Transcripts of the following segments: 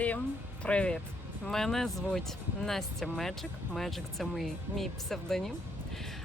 Всім привіт! Мене звуть Настя Меджик. Меджик це мій, мій псевдонім,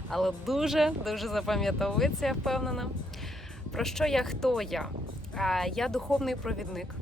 але дуже дуже запам'ятовується, я впевнена. Про що я хто я? А, Я духовний провідник,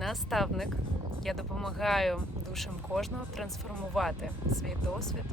наставник. Я допомагаю душам кожного трансформувати свій досвід,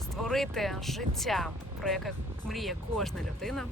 створити життя, про яке мріє кожна людина,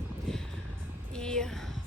і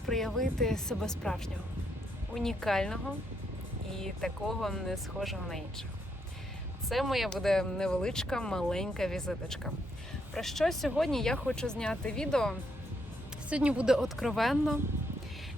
проявити себе справжнього, унікального і такого не схожого на інших. Це моя буде невеличка маленька візиточка. Про що сьогодні я хочу зняти відео? Сьогодні буде откровенно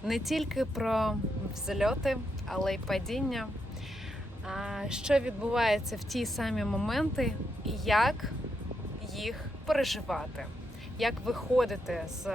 не тільки про взльоти, але й падіння. Що відбувається в ті самі моменти, і як їх переживати, як виходити з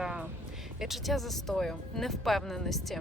відчуття застою, невпевненості,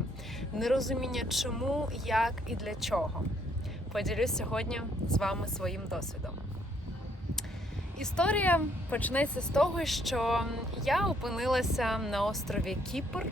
нерозуміння чому, як і для чого. Поділюсь сьогодні з вами своїм досвідом. Історія почнеться з того, що я опинилася на острові Кіпр.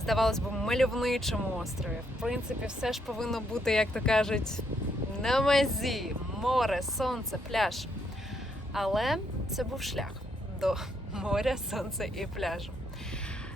Здавалось би, мальовничому острові. В принципі, все ж повинно бути, як то кажуть, на мазі, море, сонце, пляж. Але це був шлях до моря, сонця і пляжу.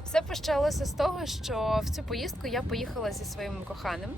Все почалося з того, що в цю поїздку я поїхала зі своїм коханим,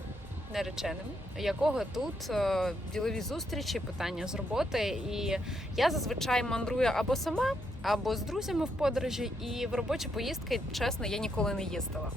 нареченим, якого тут е, ділові зустрічі, питання з роботи. І я зазвичай мандрую або сама, або з друзями в подорожі. І в робочі поїздки, чесно, я ніколи не їздила.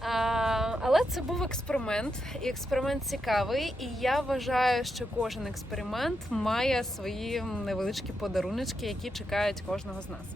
А, але це був експеримент, і експеримент цікавий. І я вважаю, що кожен експеримент має свої невеличкі подаруночки, які чекають кожного з нас.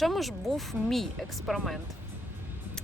Чому ж був мій експеримент?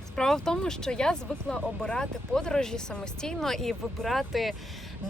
Справа в тому, що я звикла обирати подорожі самостійно і вибирати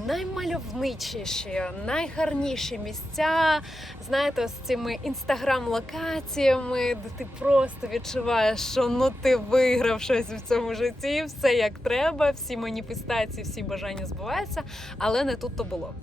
наймальовничіші, найгарніші місця, знаєте, з цими інстаграм-локаціями, де ти просто відчуваєш, що ну ти виграв щось в цьому житті, все як треба, всі маніфестації, всі бажання збуваються, але не тут то було.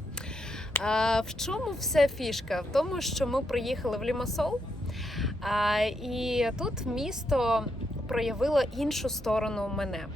А, в чому вся фішка? В тому, що ми приїхали в Лімасол, і тут місто проявило іншу сторону мене.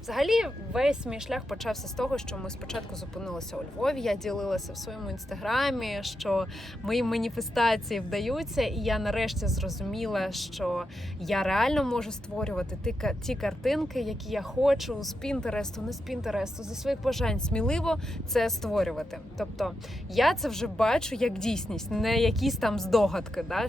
Взагалі, весь мій шлях почався з того, що ми спочатку зупинилися у Львові. Я ділилася в своєму інстаграмі, що мої маніфестації вдаються, і я нарешті зрозуміла, що я реально можу створювати ті, ті картинки, які я хочу з Пінтересту, не з Пінтересту, зі своїх бажань сміливо це створювати. Тобто я це вже бачу як дійсність, не якісь там здогадки, да,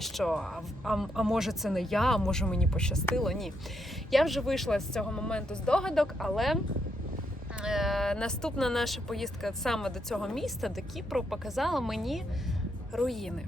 що а, а може це не я, а може мені пощастило. Ні. Я вже вийшла з цього моменту здогадок, але е, наступна наша поїздка саме до цього міста, до Кіпру, показала мені руїни.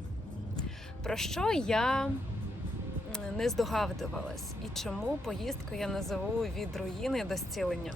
Про що я не здогадувалась, і чому поїздку я назову від руїни до зцілення.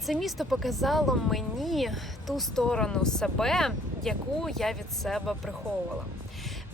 Це місто показало мені ту сторону себе, яку я від себе приховувала.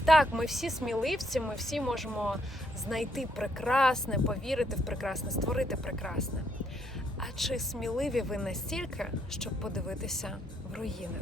Так, ми всі сміливці, ми всі можемо знайти прекрасне, повірити в прекрасне, створити прекрасне. А чи сміливі ви настільки, щоб подивитися в руїни?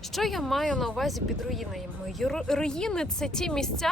Що я маю на увазі під руїнами? Ру- Руїни це ті місця,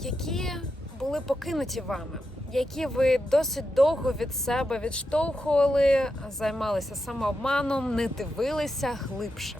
які були покинуті вами, які ви досить довго від себе відштовхували, займалися самообманом, не дивилися глибше.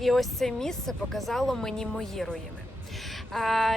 І ось це місце показало мені мої руїни.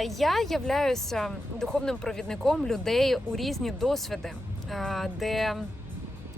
Я являюся духовним провідником людей у різні досвіди, де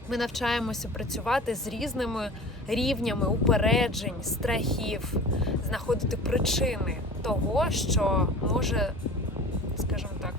ми навчаємося працювати з різними рівнями упереджень, страхів, знаходити причини того, що може, скажімо так,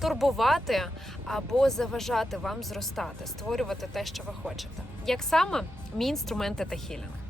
турбувати або заважати вам зростати, створювати те, що ви хочете. Як саме мій інструмент Тета Хілінг.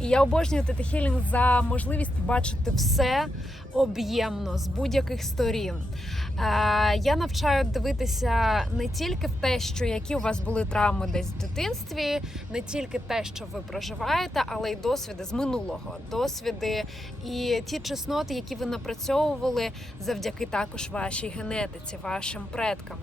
І я обожнюю Тета Хілінг за можливість бачити все об'ємно з будь-яких сторін. Е, Я навчаю дивитися не тільки в те, що які у вас були травми десь в дитинстві, не тільки те, що ви проживаєте, але й досвіди з минулого, досвіди і ті чесноти, які ви напрацьовували завдяки також вашій генетиці, вашим предкам.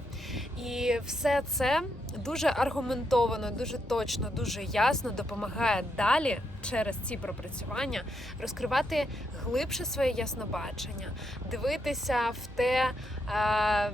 І все це дуже аргументовано, дуже точно, дуже ясно допомагає далі через ці пропрацювання розкривати глибше своє яснобачення, дивитися в те, е,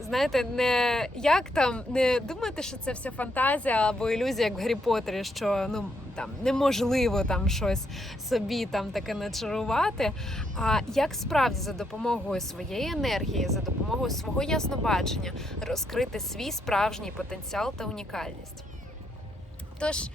знаєте, не як там, не думати, що це вся фантазія або ілюзія, як в Гаррі Поттері, що ну там неможливо там щось собі там таке начарувати. А як справді за допомогою своєї енергії, за допомогою свого яснобачення розкрити свій справжній потенціал та унікальність. Tож, е,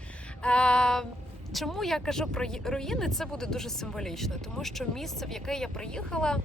чому я кажу про руїни, це буде дуже символічно, тому що місце, в яке я приїхала,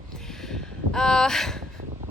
е,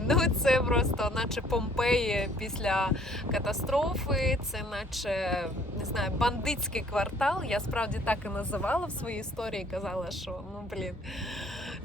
ну це просто наче Помпеї після катастрофи, це наче не знаю, бандитський квартал. Я справді так і називала в своїй історії, казала, що ну блін.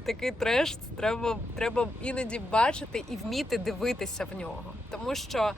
Такий треш треба, треба іноді бачити і вміти дивитися в нього. Тому що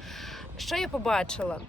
що я побачила?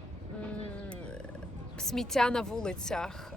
Сміття на вулицях,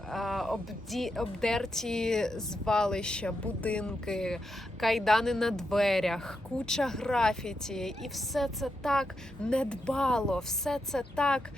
обді, обдерті звалища, будинки, кайдани на дверях, куча графіті, і все це так недбало, все це так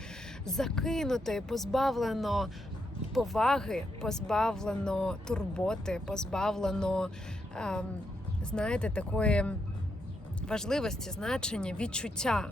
закинуто і позбавлено поваги, позбавлено турботи, позбавлено, ем, знаєте, такої важливості, значення, відчуття.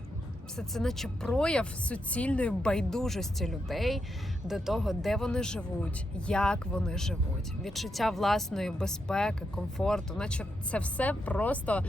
Все це наче прояв суцільної байдужості людей до того, де вони живуть, як вони живуть, відчуття власної безпеки, комфорту, наче це все просто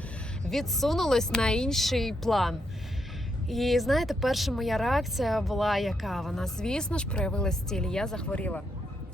відсунулось на інший план. І знаєте, перша моя реакція була яка? Вона, звісно ж, проявилась тілі. Я захворіла.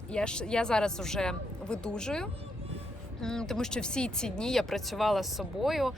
Я ж я зараз уже видужую. Тому що всі ці дні я працювала з собою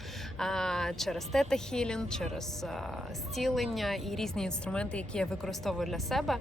через тета-хілінг, через а, зцілення і різні інструменти, які я використовую для себе.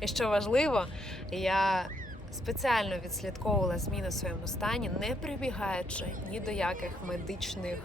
І що важливо, я спеціально відслідковувала зміни в своєму стані, не прибігаючи ні до яких медичних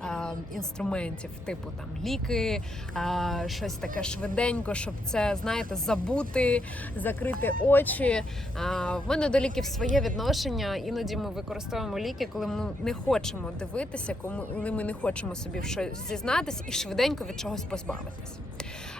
а, інструментів, типу там ліки, а, щось таке швиденько, щоб це знаєте, забути, закрити очі. А, в мене до ліків своє відношення. Іноді ми використовуємо ліки, коли ми не хочемо дивитися, коли ми не хочемо собі в щось зізнатись і швиденько від чогось позбавитись.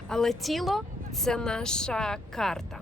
Але тіло це наша карта.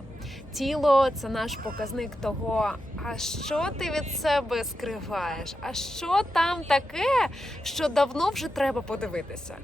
Тіло це наш показник того, а що ти від себе скриваєш, а що там таке, що давно вже треба подивитися.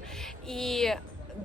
І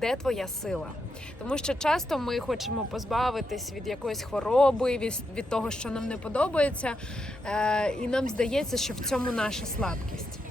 де твоя сила? Тому що часто ми хочемо позбавитись від якоїсь хвороби, від, від того, що нам не подобається, е, і нам здається, що в цьому наша слабкість.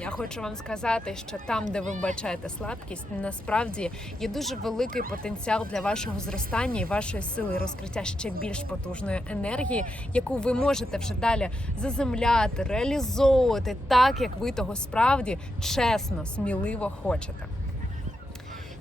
Я хочу вам сказати, що там, де ви вбачаєте слабкість, насправді є дуже великий потенціал для вашого зростання і вашої сили розкриття ще більш потужної енергії, яку ви можете вже далі заземляти, реалізовувати так, як ви того справді чесно, сміливо хочете.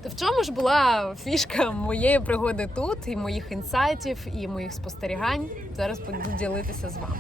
То в чому ж була фішка моєї пригоди тут, і моїх інсайтів, і моїх спостерігань? Зараз буду ділитися з вами.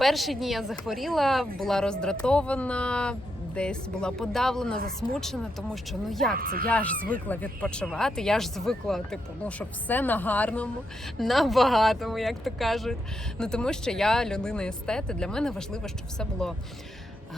Перші дні я захворіла, була роздратована, десь була подавлена, засмучена, тому що ну як це? Я ж звикла відпочивати, я ж звикла, типу, ну щоб все на гарному, на багатому, як то кажуть. Ну тому що я людина естет, і для мене важливо, щоб все було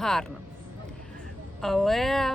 гарно. Але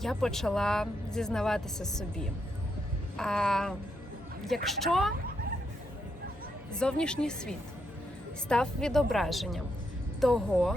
я почала зізнаватися собі. А якщо зовнішній світ став відображенням того,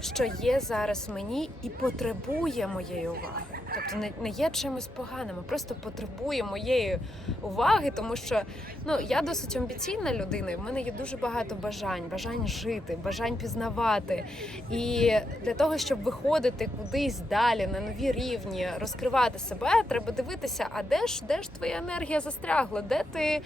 що є зараз мені і потребує моєї уваги. Тобто не, не є чимось поганим, а просто потребує моєї уваги, тому що ну я досить амбіційна людина, і в мене є дуже багато бажань, бажань жити, бажань пізнавати. І для того, щоб виходити кудись далі на нові рівні, розкривати себе, треба дивитися, а де ж де ж твоя енергія застрягла? Де ти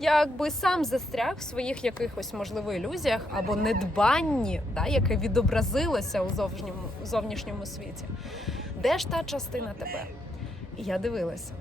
якби сам застряг в своїх якихось можливо ілюзіях або недбанні, да, яке відобразилося у зовнішньому, у зовнішньому світі? Де ж та частина тебе? І я дивилася.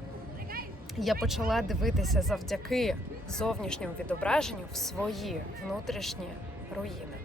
Я почала дивитися завдяки зовнішньому відображенню в свої внутрішні руїни.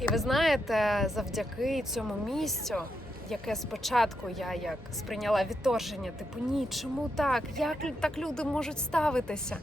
І ви знаєте, завдяки цьому місцю, яке спочатку я як сприйняла відторження, типу ні, чому так? Як так люди можуть ставитися?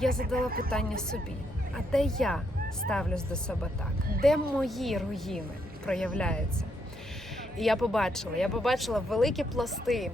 Я задала питання собі: а де я ставлюсь до себе так? Де мої руїни проявляються? І я побачила, я побачила великі пласти.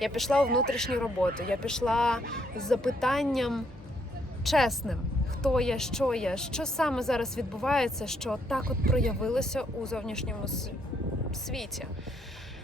Я пішла у внутрішню роботу. Я пішла з запитанням чесним, хто я, що я, що саме зараз відбувається, що так от проявилося у зовнішньому світі.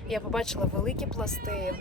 Я побачила великі пласти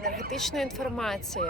енергетичної інформації,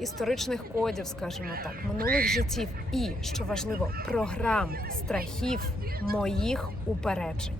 історичних кодів, скажімо так, минулих життів і, що важливо, програм страхів моїх упереджень.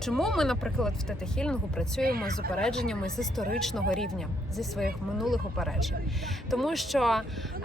Чому ми, наприклад, в тета-хілінгу працюємо з упередженнями з історичного рівня зі своїх минулих упереджень? Тому що е,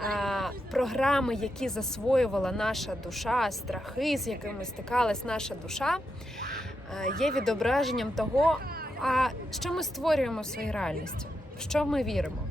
програми, які засвоювала наша душа, страхи, з якими стикалась наша душа, е, є відображенням того, а що ми створюємо в своїй реальності, в що ми віримо.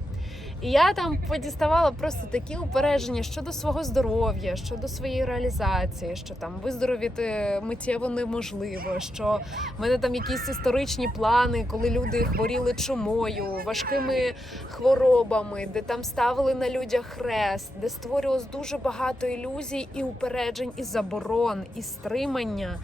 І я там подіставала просто такі упередження щодо свого здоров'я, щодо своєї реалізації, що там виздоровіти миттєво неможливо, що в мене там якісь історичні плани, коли люди хворіли чумою, важкими хворобами, де там ставили на людях хрест, де створювалось дуже багато ілюзій і упереджень, і заборон, і стримання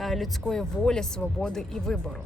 е, людської волі, свободи і вибору.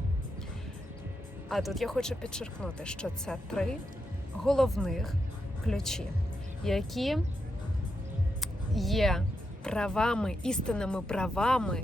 А тут я хочу підчеркнути, що це три головних ключі, які є правами, істинними правами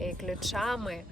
і ключами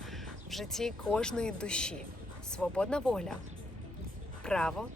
в житті кожної душі. Свободна воля, право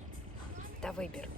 та вибір.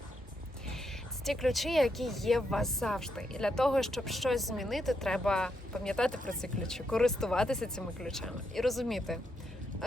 Це ті ключі, які є в вас завжди. І для того, щоб щось змінити, треба пам'ятати про ці ключі, користуватися цими ключами і розуміти,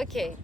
окей,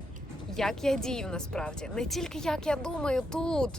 як я дію насправді, не тільки як я думаю тут,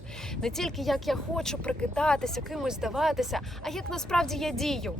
не тільки як я хочу прикидатися, кимось здаватися, а як насправді я дію.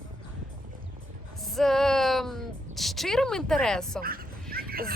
З ем, щирим інтересом,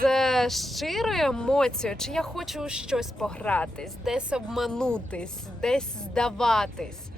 з щирою емоцією, чи я хочу щось погратись, десь обманутись, десь здаватись.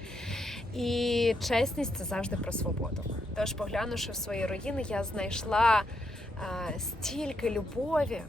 І чесність це завжди про свободу. Тож, поглянувши в свої руїни, я знайшла а, стільки любові,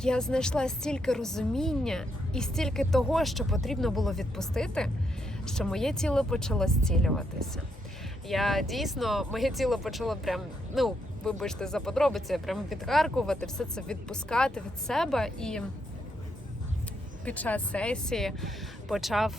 я знайшла стільки розуміння і стільки того, що потрібно було відпустити, що моє тіло почало зцілюватися. Я дійсно, моє тіло почало прям, ну, вибачте за подробиці, прям відгаркувати, все це відпускати від себе. І під час сесії почав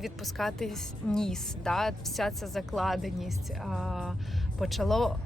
відпускатись ніс, да, вся ця закладеність, а, почало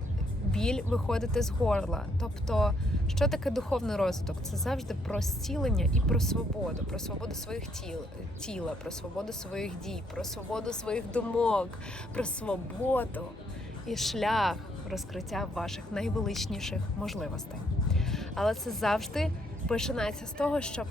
біль виходити з горла. Тобто, що таке духовний розвиток? Це завжди про зцілення і про свободу, про свободу своїх тіл, тіла, про свободу своїх дій, про свободу своїх думок, про свободу і шлях розкриття ваших найвеличніших можливостей. Але це завжди починається з того, щоб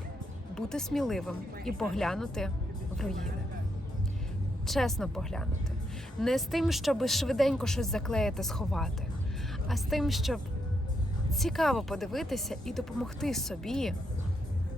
бути сміливим і поглянути в руїни. Чесно поглянути. Не з тим, щоб швиденько щось заклеїти, сховати, а з тим, щоб цікаво подивитися і допомогти собі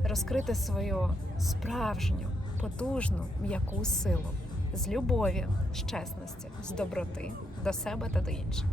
розкрити свою справжню, потужну, м'яку силу з любові, з чесності, з доброти до себе та до інших.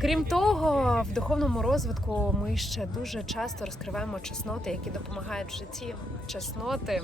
Крім того, в духовному розвитку ми ще дуже часто розкриваємо чесноти, які допомагають в житті. Чесноти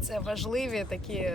це важливі такі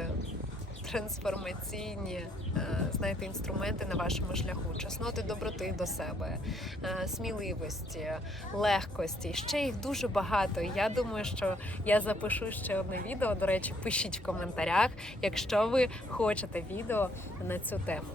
трансформаційні, е, знаєте, інструменти на вашому шляху. Чесноти доброти до себе, е, сміливості, легкості. Ще їх дуже багато. Я думаю, що я запишу ще одне відео. До речі, пишіть в коментарях, якщо ви хочете відео на цю тему.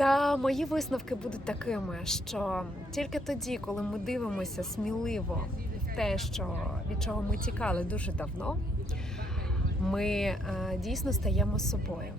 Та мої висновки будуть такими, що тільки тоді, коли ми дивимося сміливо в те, що від чого ми тікали дуже давно, ми е, дійсно стаємо собою.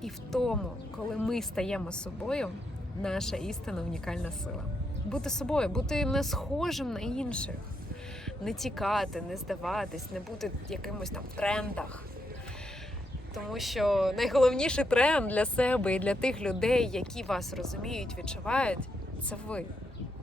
І в тому, коли ми стаємо собою, наша істина унікальна сила. Бути собою, бути не схожим на інших, не тікати, не здаватись, не бути якимось там в трендах. Тому що найголовніший тренд для себе і для тих людей, які вас розуміють, відчувають, це ви.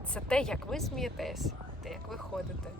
Це те, як ви смієтесь, те, як ви ходите,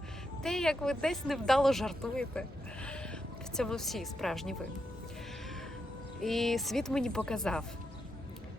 те, як ви десь невдало жартуєте. Цьому всі справжні ви. І світ мені показав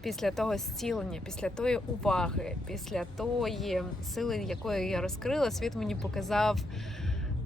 після того зцілення, після тої уваги, після тої сили, якої я розкрила, світ мені показав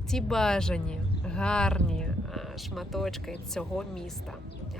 ті бажані, гарні е, шматочки цього міста,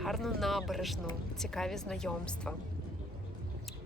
гарну набережну, цікаві знайомства.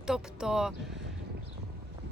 Тобто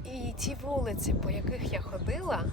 і ті вулиці, по яких я ходила,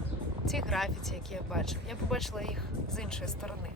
ті графіті, які я бачила, я побачила їх з іншої сторони.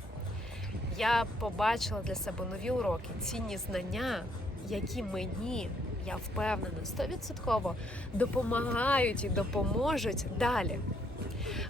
Я побачила для себе нові уроки, цінні знання, які мені, я впевнена, стовідсотково допомагають і допоможуть далі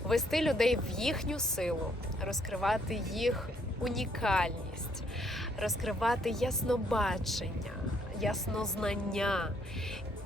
вести людей в їхню силу, розкривати їх унікальність, розкривати яснобачення, яснознання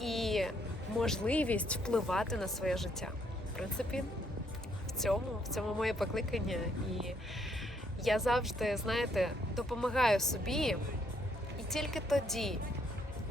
і можливість впливати на своє життя. В принципі, в цьому, в цьому моє покликання. І я завжди, знаєте, допомагаю собі, і тільки тоді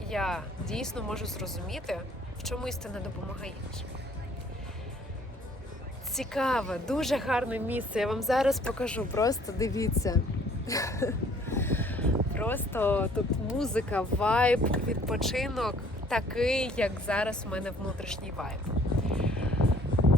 я дійсно можу зрозуміти, в чому істина допомагає іншим. Цікаве, дуже гарне місце. Я вам зараз покажу. Просто дивіться. Просто тут музика, вайб, відпочинок такий, як зараз в мене внутрішній вайб.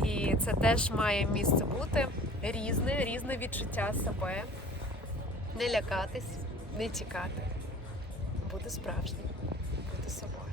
І це теж має місце бути різне, різне відчуття себе. Не лякатись, не тікати, бути справжнім, бути собою.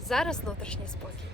Зараз внутрішній спокій.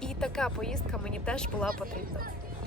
І така поїздка мені теж була потрібна.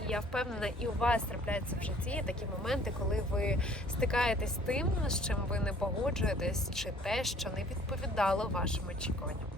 І я впевнена, і у вас трапляються в житті такі моменти, коли ви стикаєтесь з тим, з чим ви не погоджуєтесь, чи те, що не відповідало вашим очікуванням.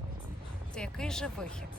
То який же вихід?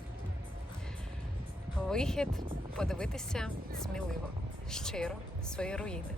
Вихід подивитися сміливо, щиро свої руїни.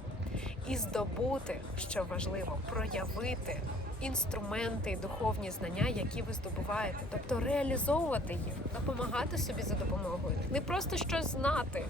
І здобути, що важливо, проявити інструменти і духовні знання, які ви здобуваєте, тобто реалізовувати їх, допомагати собі за допомогою, не просто щось знати,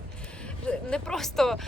не просто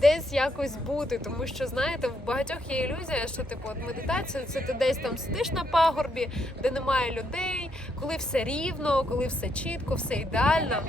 десь якось бути, тому що знаєте, в багатьох є ілюзія, що типу от медитація це ти десь там сидиш на пагорбі, де немає людей, коли все рівно, коли все чітко, все ідеально.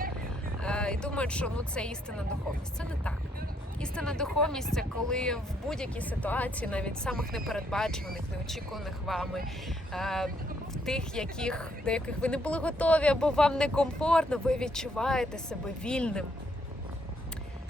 Е, І думають, що ну це істинна духовність. Це не так. Істинна духовність це коли в будь-якій ситуації, навіть самих непередбачуваних, неочікуваних вами, е, тих, яких до яких ви не були готові або вам некомфортно, ви відчуваєте себе вільним.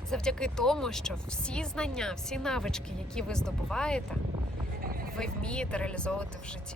Завдяки тому, що всі знання, всі навички, які ви здобуваєте, ви вмієте реалізовувати в житті.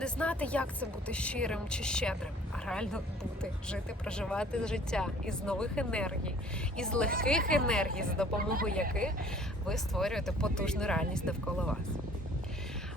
Не знати, як це бути щирим чи щедрим, реально бути, жити, проживати життя із нових енергій, із легких енергій, за допомогою яких ви створюєте потужну реальність навколо вас.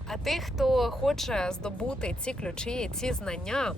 А тих, хто хоче здобути ці ключі, ці знання,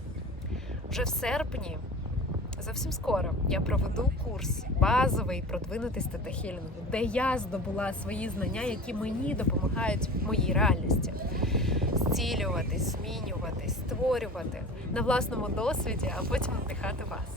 вже в серпні, зовсім скоро, я проведу курс базовий продвинутий з тета-хілінгу, де я здобула свої знання, які мені допомагають в моїй реальності зцілюватись, змінюватись, створювати на власному досвіді, а потім надихати вас.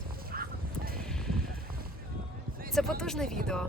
Це потужне відео,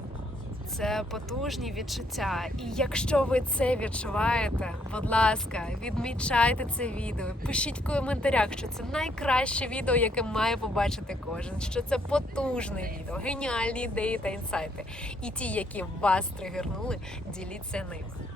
це потужні відчуття. І якщо ви це відчуваєте, будь ласка, відмічайте це відео, пишіть в коментарях, що це найкраще відео, яке має побачити кожен, що це потужне відео, геніальні ідеї та інсайти. І ті, які вас тригернули, діліться ними.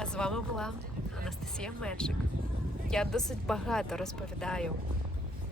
А з вами була Анастасія Меджик. Я досить багато розповідаю.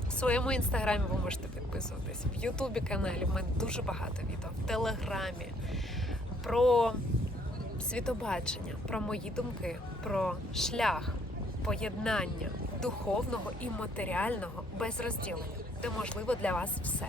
В своєму інстаграмі ви можете підписуватись, в Ютубі каналі в мене дуже багато відео, в Телеграмі про світобачення, про мої думки, про шлях поєднання духовного і матеріального без розділення, де можливо для вас все.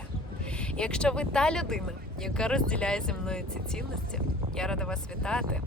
Якщо ви та людина, яка розділяє зі мною ці цінності, я рада вас вітати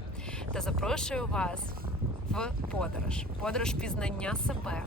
та запрошую вас в подорож, подорож пізнання себе,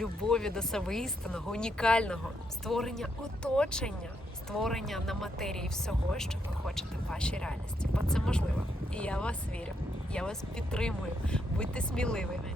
любові до себе істинного, унікального, створення оточення, створення на матерії всього, що ви хочете в вашій реальності. Бо це можливо. І я вас вірю. Я вас підтримую. Будьте сміливими.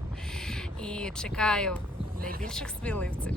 І чекаю найбільших сміливців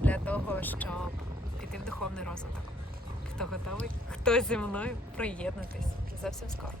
для того, щоб піти в духовний розвиток. Хто готовий? Хто зі мною? Приєднуйтесь зовсім скоро.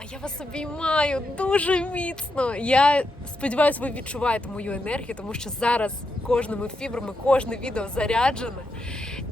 А я вас обіймаю дуже міцно. Я сподіваюся, ви відчуваєте мою енергію, тому що зараз кожними фібрами, кожне відео заряджене.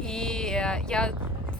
І е, я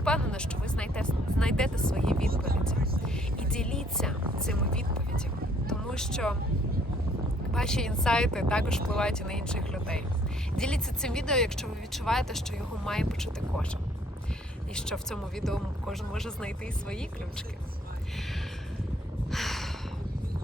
впевнена, що ви знайдете, знайдете свої відповіді. І діліться цими відповідями, тому що ваші інсайти також впливають і на інших людей. Діліться цим відео, якщо ви відчуваєте, що його має почути кожен. І що в цьому відео кожен може знайти свої ключки.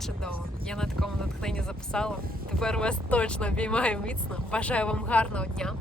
Чудово. Я на такому натхненні записала. Тепер вас точно обіймаю міцно. Бажаю вам гарного дня,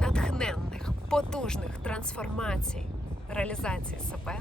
натхненних, потужних трансформацій, реалізації себе.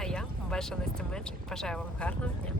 А я, ваша Настя Меджик, бажаю вам гарного дня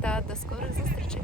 та до скорих зустрічей.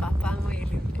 Па-па, мої любі!